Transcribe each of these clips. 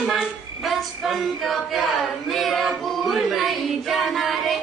मन बचपन का प्यार मेरा भूल नहीं जाना रे।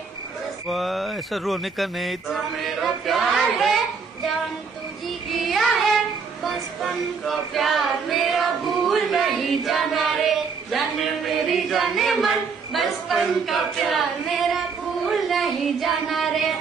ऐसा रोने का नहीं। तो मेरा प्यार है जान तुझी किया है। बचपन का प्यार मेरा भूल नहीं जाना रे। जाने मेरी जाने मन बचपन का प्यार मेरा भूल नहीं जाना रे।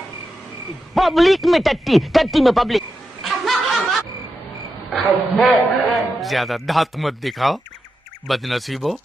पब्लिक में टट्टी टट्टी में पब्लिक। ज़्यादा दांत मत दिखाओ। बदनसीबो।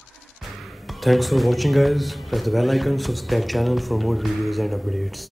Thanks for watching guys press the bell icon subscribe channel for more videos and updates